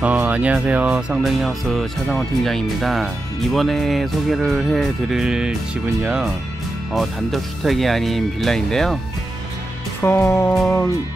어, 안녕하세요. 쌍둥이 하우스 차상원 팀장입니다. 이번에 소개를 해 드릴 집은요, 어, 단독주택이 아닌 빌라인데요. 총,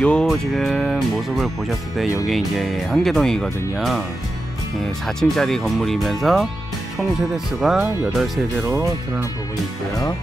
요 지금 모습을 보셨을 때, 요게 이제 한계동이거든요. 예, 4층짜리 건물이면서 총 세대수가 8세대로 드러난 부분이 있고요.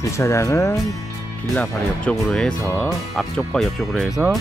주차장은 빌라 바로 옆쪽으로 해서, 앞쪽과 옆쪽으로 해서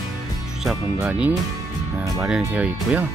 주차 공간이 아, 마련이 되어 있고요.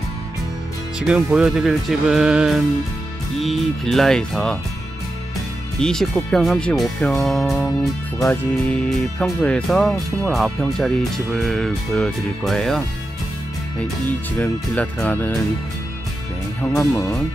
지금 보여드릴 집은 이 빌라에서 29평, 35평 두 가지 평수에서 29평짜리 집을 보여드릴 거예요. 네, 이 지금 빌라 들어가는 네, 현관문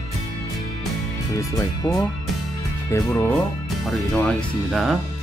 보일 수가 있고 내부로 바로 이동하겠습니다.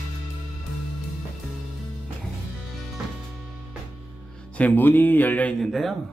제 문이 열려 있는데요.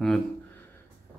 어,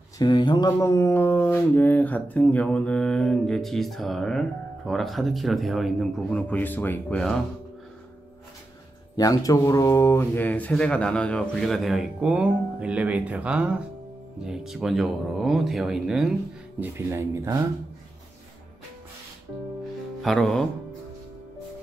지금 현관문 같은 경우는 이제 디지털 도어락 카드키로 되어 있는 부분을 보실 수가 있고요. 양쪽으로 이제 세대가 나눠져 분리가 되어 있고 엘리베이터가 이제 기본적으로 되어 있는 이제 빌라입니다. 바로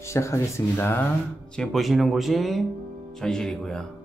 시작하겠습니다. 지금 보시는 곳이 전실이고요.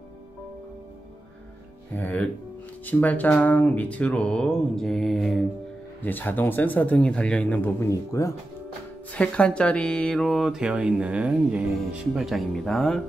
예, 신발장 밑으로 이제, 이제 자동 센서 등이 달려 있는 부분이 있고요. 세 칸짜리로 되어 있는 이제 신발장입니다.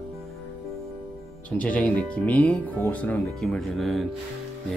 전체적인 느낌이 고급스러운 느낌을 주는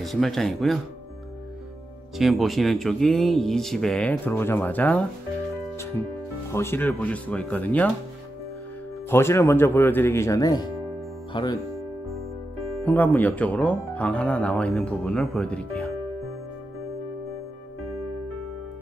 신발장이고요. 지금 보시는 쪽이 이 집에 들어오자마자 거실을 보실 수가 있거든요. 거실을 먼저 보여드리기 전에 바로 현관문 옆쪽으로 방 하나 나와 있는 부분을 보여드릴게요.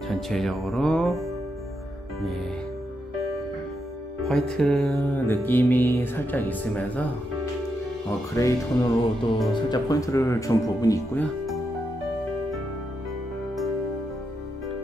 전체적으로 예, white 느낌이 살짝 있으면서 어, gray 톤으로 또 살짝 포인트를 준 부분이 있고요.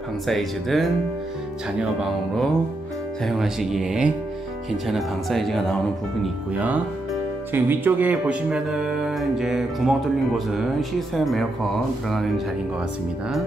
방 사이즈는 자녀 방으로 사용하시기에 괜찮은 방 사이즈가 나오는 부분이 있고요. 지금 위쪽에 보시면은 이제 구멍 뚫린 곳은 시스템 에어컨 들어가는 자리인 것 같습니다.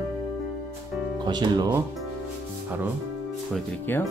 거실로 바로 보여드릴게요.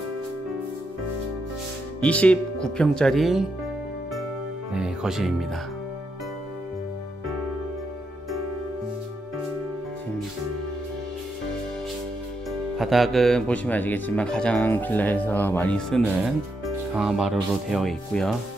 29평짜리 네, 거실입니다. 바닥은 보시면 아시겠지만 가장 빌라에서 많이 쓰는 강화마루로 되어 있고요.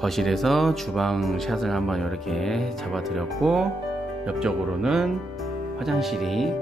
거실에서 주방 샷을 한번 이렇게 잡아 드렸고 옆쪽으로는 화장실이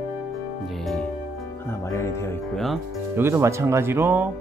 이제 하나 마련이 되어 있고요. 여기도 마찬가지로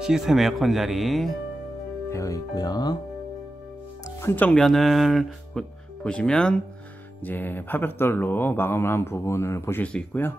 시스템 에어컨 자리 되어 있고요. 한쪽 면을 보, 시면 이제 파벽돌로 마감을 한 부분을 보실 수 있고요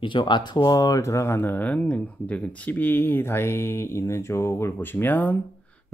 이쪽 아트월 들어가는 이제 그 TV 다이 있는 쪽을 보시면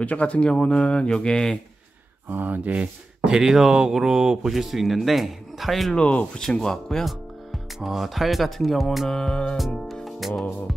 이쪽 같은 경우는 요게 어 이제 대리석으로 보실 수 있는데 타일로 붙인 것 같고요. 어 타일 같은 경우는 뭐,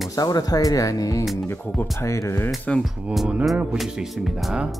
뭐 싸구려 타일이 아닌 이제 고급 타일을 쓴 부분을 보실 수 있습니다.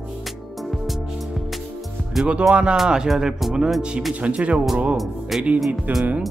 그리고 또 하나 아셔야 될 부분은 집이 전체적으로 LED 등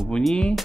부분이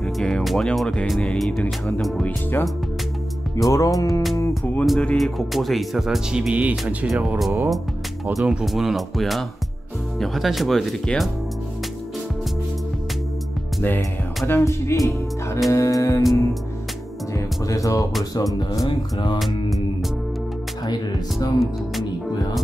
이렇게 원형으로 되어 있는 LED 등 작은 등 보이시죠? 이런 부분들이 곳곳에 있어서 집이 전체적으로 어두운 부분은 없고요. 화장실 보여드릴게요. 네 화장실이 다른 이제 곳에서 볼 수 없는 그런 타일을 쓴 부분이 있고요.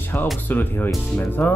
샤워 부스로 되어 있으면서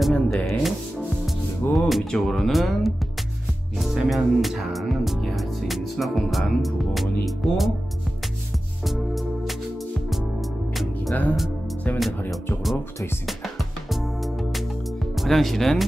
세면대 그리고 위쪽으로는 세면장 이게 할 수 있는 수납 공간 부분이 있고 변기가 세면대 바로 옆쪽으로 붙어 있습니다. 화장실은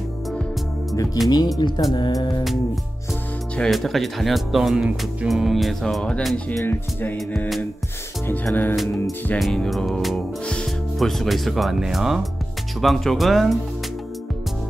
느낌이 일단은 제가 여태까지 다녔던 곳 중에서 화장실 디자인은 괜찮은 디자인으로 볼 수가 있을 것 같네요. 주방 쪽은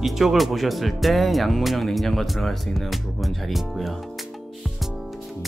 이쪽을 보셨을 때 양문형 냉장고 들어갈 수 있는 부분 자리 있고요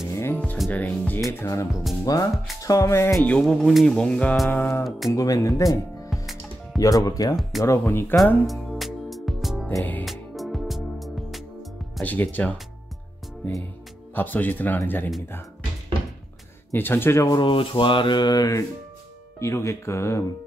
예, 전자레인지 들어가는 부분과 처음에 이 부분이 뭔가 궁금했는데 열어볼게요. 열어보니까 네 아시겠죠? 네 밥솥이 들어가는 자리입니다. 예, 전체적으로 조화를 이루게끔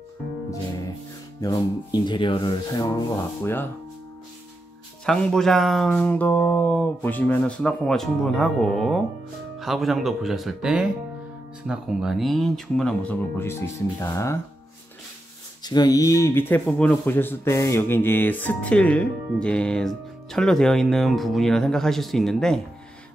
이제 이런 인테리어를 사용한 것 같고요. 상부장도 보시면은 수납 공간 충분하고 하부장도 보셨을 때 수납 공간이 충분한 모습을 보실 수 있습니다. 지금 이 밑에 부분을 보셨을 때 여기 이제 스틸 이제 철로 되어 있는 부분이라 생각하실 수 있는데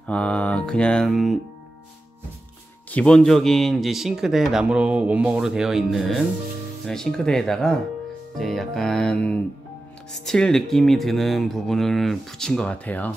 어, 그냥 기본적인 이제 싱크대 나무로 원목으로 되어 있는 그런 싱크대에다가 이제 약간 스틸 느낌이 드는 부분을 붙인 것 같아요.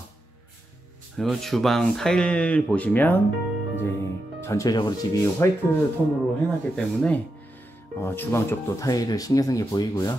그리고 주방 타일 보시면 이제 전체적으로 집이 white 톤으로 해놨기 때문에 어, 주방 쪽도 타일을 신경 쓴 게 보이고요.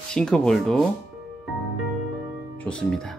싱크볼도 좋습니다.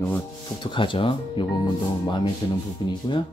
요거 독특하죠? 요 부분도 마음에 드는 부분이고요.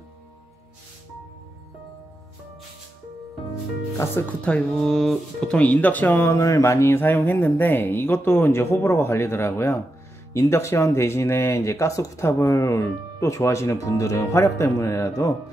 가스 쿠타이브 보통 인덕션을 많이 사용했는데 이것도 이제 호불호가 갈리더라고요. 인덕션 대신에 이제 가스 쿠탑을 또 좋아하시는 분들은 화력 때문에라도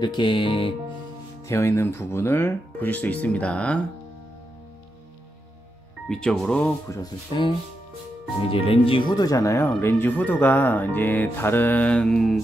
이렇게 되어 있는 부분을 보실 수 있습니다. 위쪽으로 보셨을 때 이제 렌즈 후드잖아요. 렌즈 후드가 이제 다른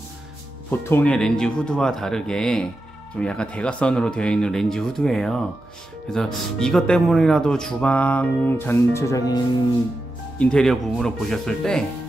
보통의 렌즈 후드와 다르게 좀 약간 대각선으로 되어 있는 렌즈 후드예요. 그래서 이것 때문이라도 주방 전체적인 인테리어 부분을 보셨을 때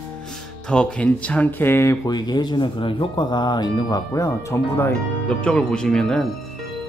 더 괜찮게 보이게 해주는 그런 효과가 있는 것 같고요. 전부 다 옆쪽을 보시면은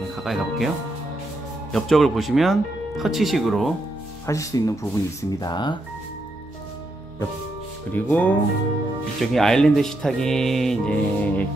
네, 가까이 가볼게요. 옆쪽을 보시면 터치식으로 하실 수 있는 부분이 있습니다. 옆, 그리고 이쪽에 아일랜드 식탁이 이제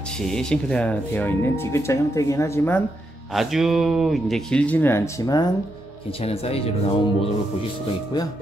같이 싱크대가 되어 있는 디귿자 형태이긴 하지만 아주 이제 길지는 않지만 괜찮은 사이즈로 나온 모델을 보실 수가 있고요.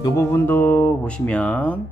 이 부분도 보시면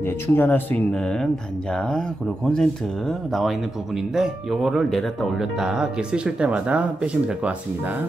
이제 충전할 수 있는 단자 그리고 콘센트 나와 있는 부분인데 이거를 내렸다 올렸다 이렇게 쓰실 때마다 빼시면 될 것 같습니다.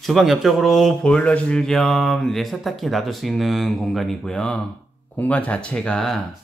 주방 옆쪽으로 보일러실 겸 세탁기 놔둘 수 있는 공간이고요. 공간 자체가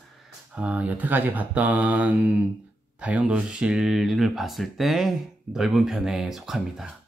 어, 여태까지 봤던 다용도실을 봤을 때 넓은 편에 속합니다.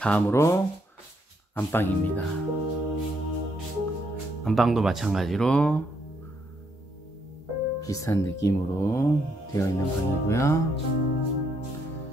다음으로 안방입니다. 안방도 마찬가지로 비슷한 느낌으로 되어 있는 방이고요.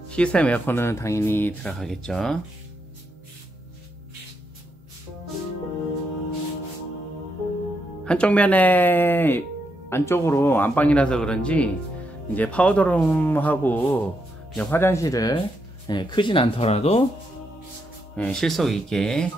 시스템 에어컨은 당연히 들어가겠죠. 한쪽 면에 안쪽으로 안방이라서 그런지 이제 파우더룸하고 이제 화장실을 예, 크진 않더라도 예, 실속 있게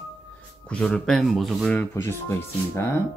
구조를 뺀 모습을 보실 수가 있습니다.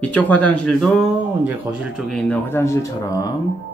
이쪽 화장실도 이제 거실 쪽에 있는 화장실처럼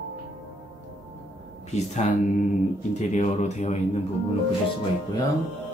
비슷한 인테리어로 되어 있는 부분을 보실 수가 있고요.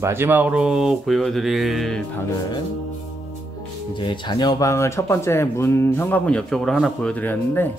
마지막으로 보여드릴 방은 이제 자녀방을 첫 번째 문 현관문 옆쪽으로 하나 보여드렸는데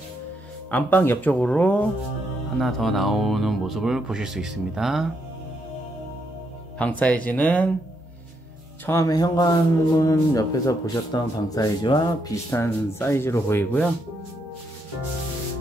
안방 옆쪽으로 하나 더 나오는 모습을 보실 수 있습니다. 방 사이즈는 처음에 현관문 옆에서 보셨던 방 사이즈와 비슷한 사이즈로 보이고요.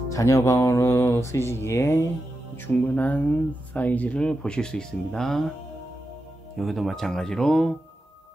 자녀 방으로 쓰시기에 충분한 사이즈를 보실 수 있습니다. 여기도 마찬가지로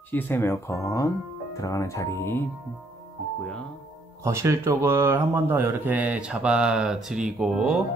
시스템 에어컨 들어가는 자리 있고요. 거실 쪽을 한 번 더 이렇게 잡아 드리고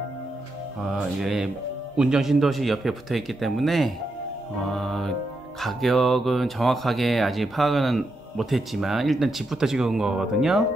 어, 이제 운전 신도시 옆에 붙어 있기 때문에 어, 가격은 정확하게 아직 파악은 못했지만 일단 집부터 찍은 거거든요.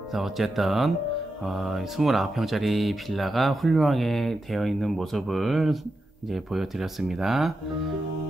그래서 어쨌든 어, 29평짜리 빌라가 훌륭하게 되어 있는 모습을 이제 보여드렸습니다.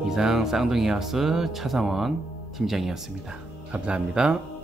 이상 쌍둥이 하우스 차상원 팀장이었습니다. 감사합니다.